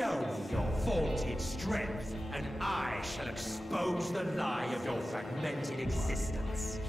Show your vaunted strength, and I shall expose the lie of your fragmented existence.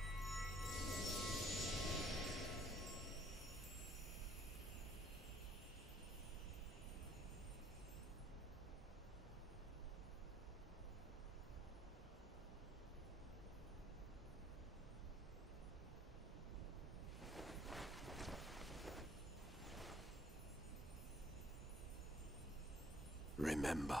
Remember.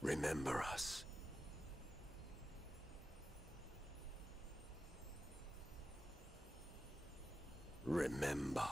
Remember us. Remember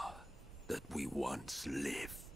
that we once lived.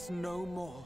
Is no more.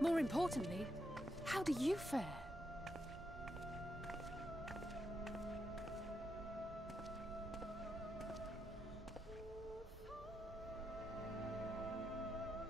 More importantly, how do you fare?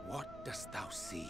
What dost thou see?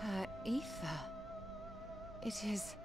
Her ether. It is...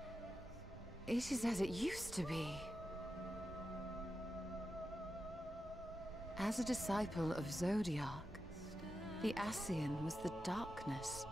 It is as it used to be. As a disciple of Zodiark, the Ascian was the darkness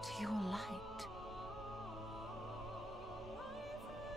to your light.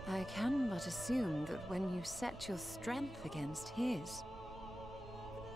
I can but assume that when you set your strength against his,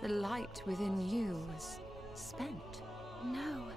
the light within you was spent. No,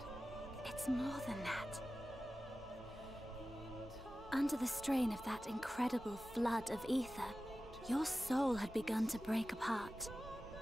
it's more than that. Under the strain of that incredible flood of ether, your soul had begun to break apart.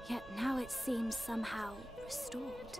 Yet now it seems somehow restored.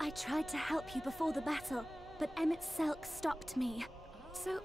I tried to help you before the battle, but Emet-Selch stopped me. So,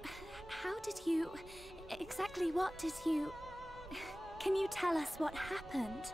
how did you... Exactly what did you... Can you tell us what happened?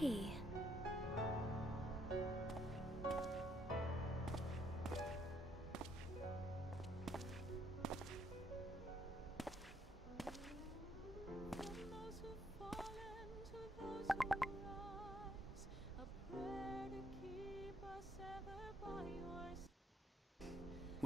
Where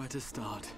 to start?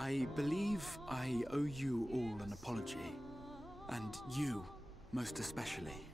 I believe I owe you all an apology. And you, most especially.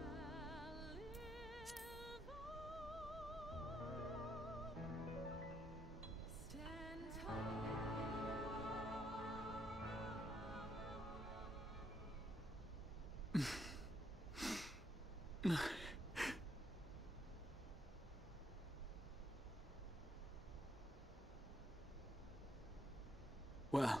Well,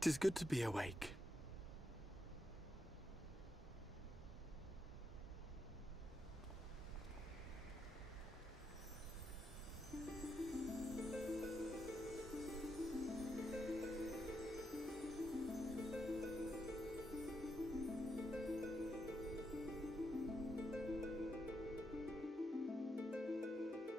tis good to be awake.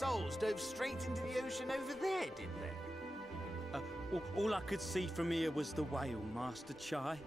Souls dove straight into the ocean over there, did they? Uh, all, all I could see from here was the whale, Master Chai.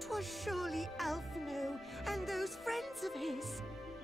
Twas surely Alphinaud and those friends of his.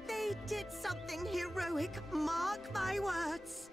They did something heroic, mark my words.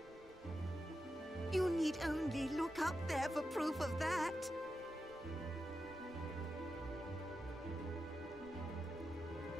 You need only look up there for proof of that.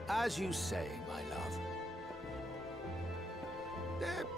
As you say, my love.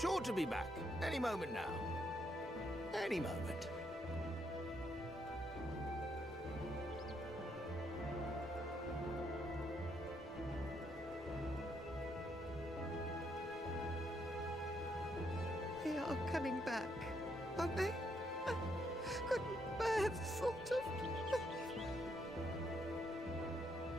Sure to be back. Any moment now. Any moment.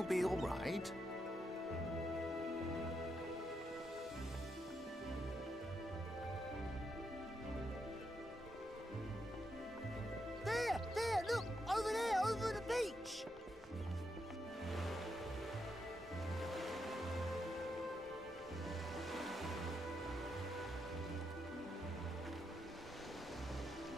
Will be all right.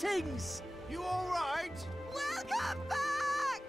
Greetings! You all right? Welcome back!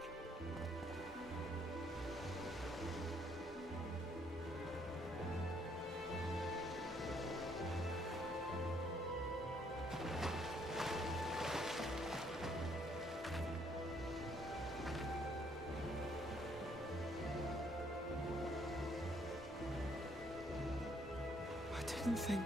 I didn't think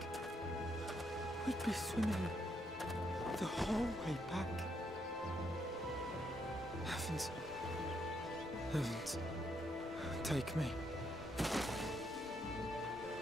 we'd be swimming the whole way back. Heavens. Heavens. Take me.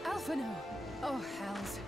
Alphinaud! Oh, hells.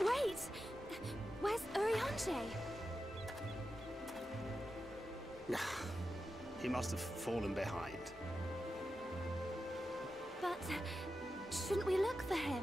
Wait! Where's Urianger? He must have fallen behind. But shouldn't we look for him?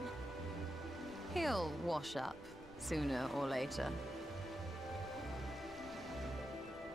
He'll wash up, sooner or later.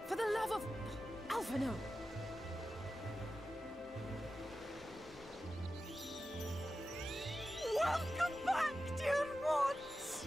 For the love of... Alphinaud! Welcome back, dear ones!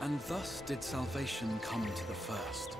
And thus did salvation come to the first.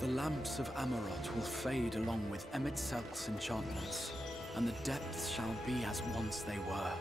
The lamps of Amaurot will fade along with Emet-Selch's enchantments, and the depths shall be as once they were.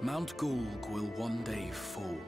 Mount Gulg will one day fall,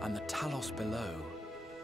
and the Talos below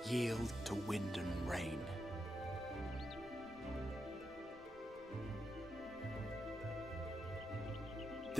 yield to wind and rain.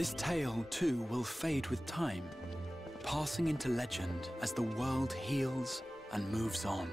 This tale, too, will fade with time, passing into legend as the world heals and moves on.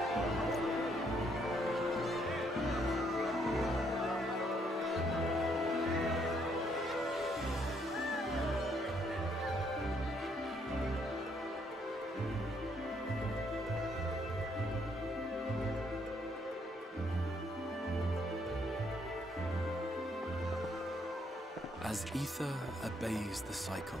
As ether obeys the cycle,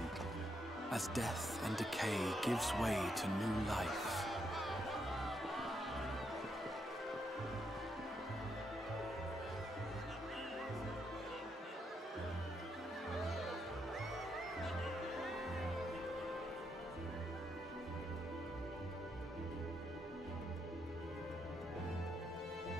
as death and decay gives way to new life.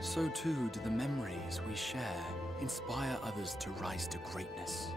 So too do the memories we share inspire others to rise to greatness.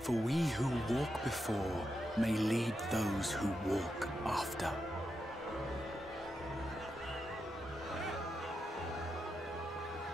For we who walk before may lead those who walk after.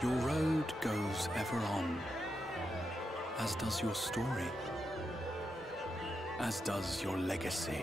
Your road goes ever on, as does your story, as does your legacy.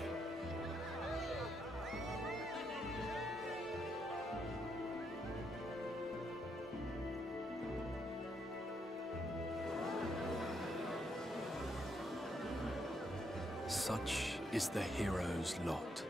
Is the hero's lot,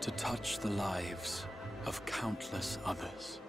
to touch the lives of countless others.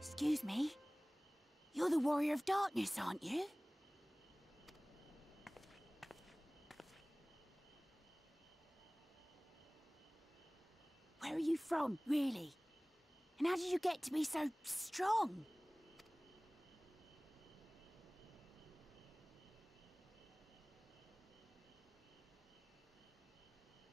Excuse me? You're the Warrior of Darkness, aren't you? Where are you from, really? And how did you get to be so strong?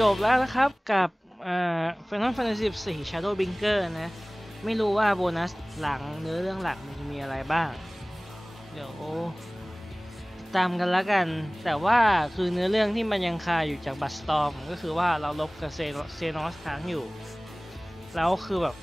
จบแล้วนะครับกับอ่า Final Fantasy 14 Shadow Bringer นะ ไม่รู้ว่าโบนัสหลังเนื้อเรื่องหลักมันจะมีอะไรบ้าง เดี๋ยวตามกันแล้วกัน แต่ว่าคือเนื้อเรื่องที่มันยังคาอยู่จากบัตสตอมก็คือว่าเราลบกับเซเซนอสค้างอยู่ แล้วคือแบบ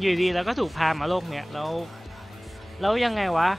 อยู่ดีแล้วก็ถูกพามาโลกเนี้ยแล้วแล้วยังไงวะ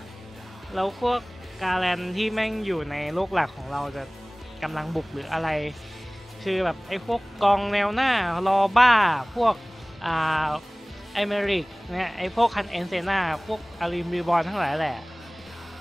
แล้วพวกกาแลนที่แม่งอยู่ในโลกหลักของเราจะกำลังบุกหรืออะไร คือแบบไอ้พวกกองแนวหน้ารอบ้าพวกอ่าไอเมริกเนี่ยไอ้พวกคันเอนเซนาพวกอาริมรีบอลทั้งหลายแหละ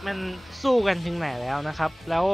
มันสู้กันถึงไหนแล้วนะครับ แล้ว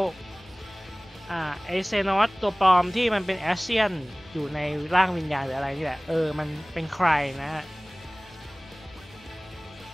อ่าไอเซนอสตัวปลอมที่มันเป็นแอสเซียนอยู่ในร่างวิญญาณหรืออะไรนี่แหละ เออ มันเป็นใครนะฮะ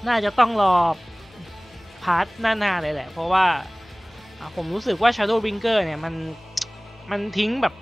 น่าจะต้องรอพาร์ทหน้าๆเลยแหละ เพราะว่าอะผมรู้สึกว่า Shadow Bringer เนี่ย มันมันทิ้งแบบ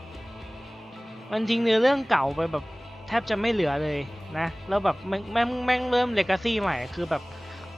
มันทิ้งเนื้อเรื่องเก่าไปแบบแทบจะไม่เหลือเลยนะ แล้วแบบแม่งแม่งแม่งเริ่มเลกาซี่ใหม่ คือแบบ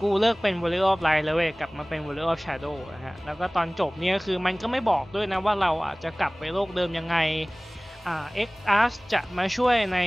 กูเลิกเป็น Warrior of Light แล้วเว้ยกลับมาเป็น Warrior of Shadow นะฮะ แล้วก็ตอนจบเนี่ยคือมันก็ไม่บอกด้วยนะว่าเราอาจจะกลับไปโลกเดิมยังไง อ่า X Arch จะมาช่วยใน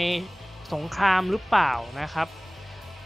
สงครามหรือเปล่านะครับ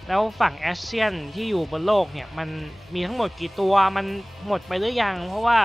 แล้วฝั่งแอสเซียนที่อยู่บนโลกเนี่ยมันมีทั้งหมดกี่ตัวมันหมดไปหรือยัง เพราะว่า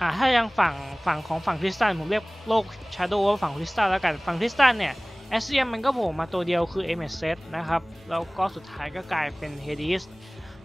อ่าถ้ายังฝั่งฝั่งของฝั่งคริสตันผมเรียกโลกชาร์โดว่าฝั่งคริสตันแล้วกันฝั่งคริสตันเนี่ยแอสเซียนมันก็โผล่มาตัวเดียวคือเอเมเซนะครับ แล้วก็สุดท้ายก็กลายเป็นเฮดิส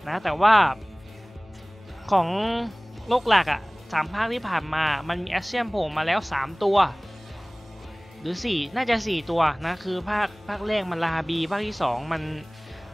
นะแต่ว่าของโลกหลักอะ่ะสามภาคที่ผ่านมามันมีแอสเซียนโผล่มาแล้ว 3 ตัว หรือ 4 น่าจะ 4 ตัวนะ คือภาคภาคแรกมันลาบีภาคที่ 2 มัน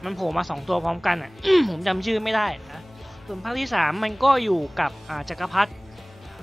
มันโผล่มา 2 ตัวพร้อมกันอะผมจำชื่อไม่ได้นะส่วนภาคที่ 3 มันก็อยู่กับอ่าจักรพรรดิ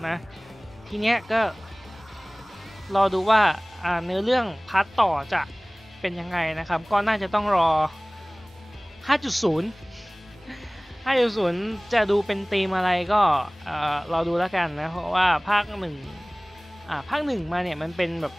นะทีเนี้ยก็รอดูว่าเนื้อเรื่องพาร์ทต่อจะเป็นยังไงนะครับ ก็น่าจะต้องรอ 5.0 5.0 จะดูเป็นธีมอะไรก็เอ่อรอดูแล้วกันนะ เพราะว่าภาคหนึ่งภาคหนึ่งมาเนี่ยมันเป็นแบบ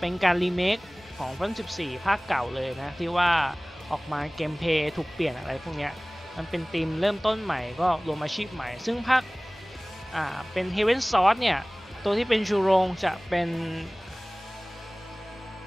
เป็นการรีเมคของฟัน14 ภาคเก่าเลยนะ ที่ว่าออกมาเกมเพย์ถูกเปลี่ยนอะไรพวกเนี้ยมันเป็นธีมเริ่มต้นใหม่ก็รวมอาชีพใหม่ ซึ่งภาค อ่าเป็น Heaven Sword เนี่ยตัวที่เป็นชูโรงจะเป็น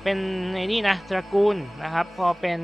เป็นในนี่นะดรากูลนะครับ พอเป็น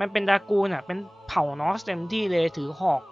มันเป็นดรากูลอะเป็นเผ่านอสเต็มที่เลยถือหอก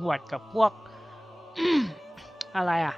หวดกับพวกอะไรอะ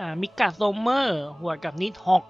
อ่ามิกาโซเมอร์หวดกับนิดฮอก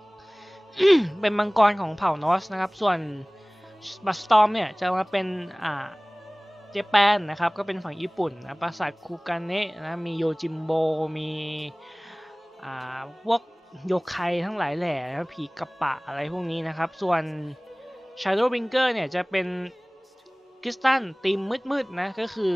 เป็นมังกรของเผ่านอสนะครับ ส่วนบัสตอมเนี่ยจะมาเป็นอ่า เจแปนนะครับก็เป็นฝั่งญี่ปุ่นนะปราสาทคูกาเนะนะมีโยจิมโบมีอ่าพวกโยไคทั้งหลายแหล่นะผีกระปะอะไรพวกนี้นะครับ ส่วน Shadow b r i n k e r เนี่ยจะเป็นคริสตัลตีมมืดๆนะก็คือ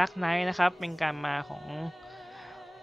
ดักไนท์นะครับเป็นการมาของ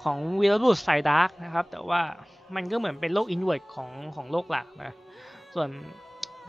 ของวีรบุรุษสายดาร์กนะครับ แต่ว่ามันก็เหมือนเป็นโลกอินเวอร์ของของโลกหลักนะ ส่วน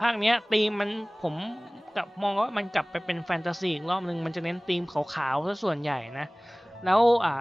ภาคเนี้ยธีมมันผมกับมองว่ามันกลับไปเป็นแฟนตาซีอีกรอบหนึ่งมันจะเน้นธีมขาวๆซะส่วนใหญ่นะ แล้วอ่า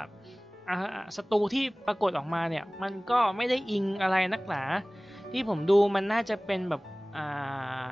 อ่าอ่าศัตรูที่ปรากฏออกมาเนี่ย มันก็ไม่ได้อิงอะไรนักหนา ที่ผมดูมันน่าจะเป็นแบบอ่า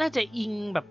น่าจะอิงแบบ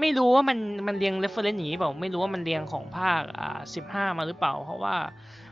ไม่รู้ว่ามันมันเรียงเรฟเฟรนซ์อย่างนี้เปล่าไม่รู้ว่ามันเรียงของภาคอ่าสิบห้ามาหรือเปล่า เพราะว่า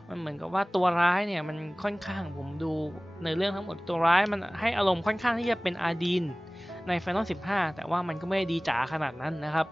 มันเหมือนกับว่าตัวร้ายเนี่ยมันค่อนข้างผมดูในเรื่องทั้งหมดตัวร้ายมันให้อารมณ์ค่อนข้างที่จะเป็นอาดีนใน Final 15 แต่ว่ามันก็ไม่ดีจ๋าขนาดนั้นนะครับ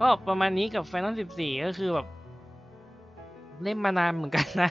ก็ประมาณนี้กับ Final 14 ก็คือแบบเล่นมานานเหมือนกันนะ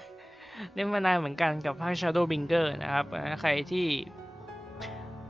เล่นมานานเหมือนกันกับภาค Shadow binger นะครับ ใครที่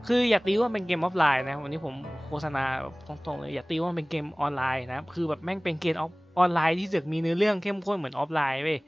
คืออย่าตีว่าเป็นเกมออฟไลน์นะ วันนี้ผมโฆษณาตรงๆเลย อย่าตีว่าเป็นเกมออนไลน์นะครับคือแบบแม่งเป็นเกมออฟ ออนไลน์ที่เสือกมีเนื้อเรื่องเข้มข้นเหมือนออฟไลน์เว้ย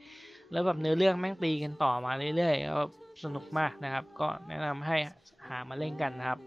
แล้วแบบเนื้อเรื่องแม่งตีกันต่อมาเรื่อยๆก็สนุกมากนะครับ ก็แนะนำให้หามาเล่นกันนะครับ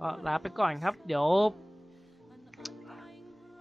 ก็ลาไปก่อนครับ เดี๋ยว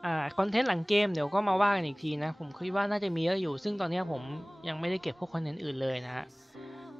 อ่าคอนเทนต์หลังเกมเดี๋ยวก็มาว่ากันอีกทีนะ ผมคิดว่าน่าจะมีเยอะอยู่ ซึ่งตอนนี้ผมยังไม่ได้เก็บพวกคอนเทนต์อื่นเลยนะฮะ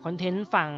คอนเทนต์ฝั่ง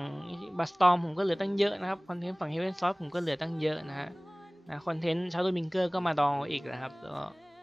บัสตอมผมก็เหลือตั้งเยอะนะครับคอนเทนต์ฝั่งเฮเวนซอสผมก็เหลือตั้งเยอะนะฮะนะคอนเทนต์ชาร์ลบิงเกอร์ก็มาดองอีกนะครับก็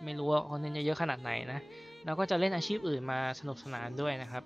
ไม่รู้ว่าคอนเทนต์จะเยอะขนาดไหนนะเราก็จะเล่นอาชีพอื่นมาสนุกสนานด้วยนะครับ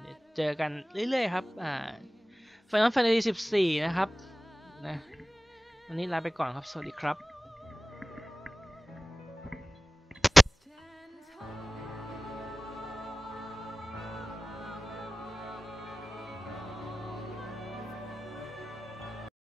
เดี๋ยวเจอกันเรื่อยๆครับอ่า Final Fantasy 14 นะครับนะวันนี้ลาไปก่อนครับ สวัสดีครับ